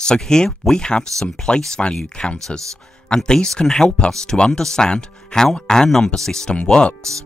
So here we have some place value counters, and these can help us to understand how our number system works.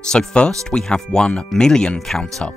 So first we have 1 million counter.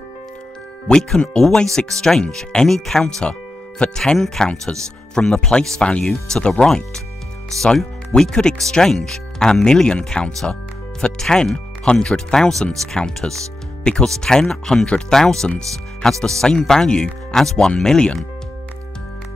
We can always exchange any counter for 10 counters from the place value to the right. So we could exchange our million counter for 10 hundred thousands counters because 10 hundred thousands has the same value as 1 million.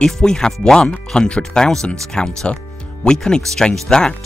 If we have one hundred thousands counter, we can exchange that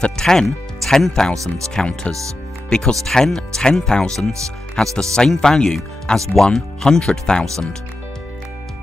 for 10 ten thousands counters, because 10 ten thousands has the same value as 100,000.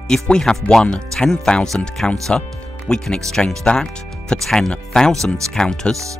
If we have one 10,000 counter, we can exchange that for 10 thousands counters.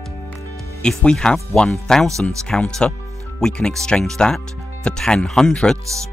If we have one thousands counter, we can exchange that for 10 hundreds.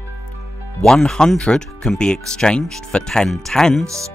100 can be exchanged for 10 tens,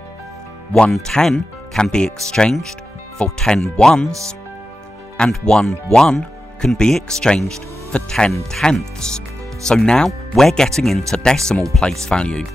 110 can be exchanged for 10 ones, and 1 1 can be exchanged for 10 tenths. So now we're getting into decimal place value.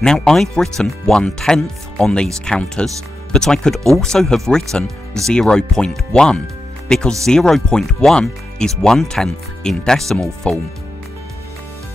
Now I've written 1 tenth on these counters, but I could also have written 0.1 because 0.1 is 1 tenth in decimal form.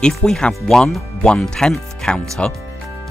If we have one one-tenth counter,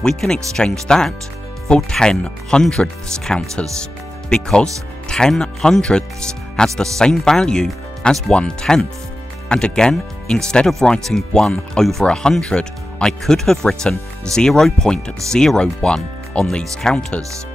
we can exchange that for 10 hundredths counters, because 10 hundredths has the same value as 1 tenth. And again, instead of writing 1 over 100, I could have written 0.01 on these counters.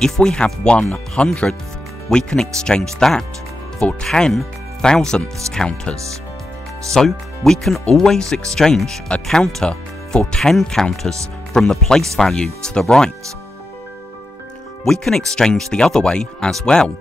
If we have 1 hundredth, we can exchange that for 10 thousandths counters. So we can always exchange a counter for 10 counters from the place value to the right. We can exchange the other way as well.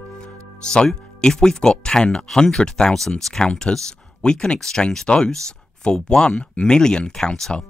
So if we've got 10 hundred thousands counters, we can exchange those for 1 million counter.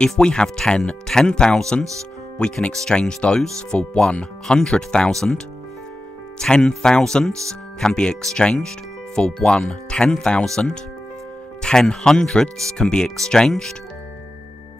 If we have 10 ten thousands, we can exchange those for 100,000. 10 thousands can be exchanged for 1 10,000 10 hundreds can be exchanged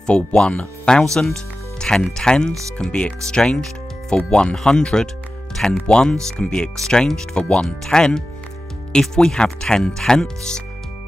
for 1,000, 10 tens can be exchanged for 100, 10 ones can be exchanged for 110. If we have 10 tenths,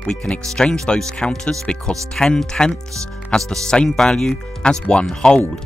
we can exchange those counters because 10 tenths has the same value as 1 whole.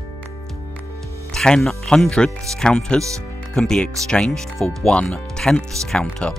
10 hundredths counters can be exchanged for 1 tenths counter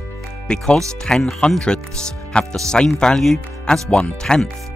because 10 hundredths have the same value as 1 tenth.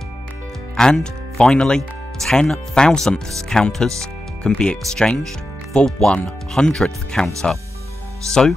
And finally, 10 thousandths counters can be exchanged for 1 hundredth counter. So,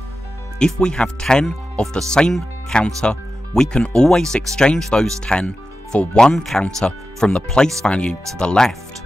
if we have 10 of the same counter, we can always exchange those 10 for one counter from the place value to the left.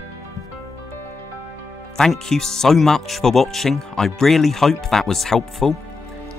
Thank you so much for watching, I really hope that was helpful.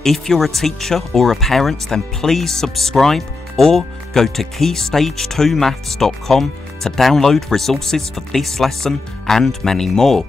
If you're a teacher or a parent, then please subscribe or go to keystage2maths.com to download resources for this lesson and many more.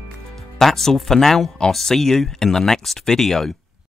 That's all for now, I'll see you in the next video.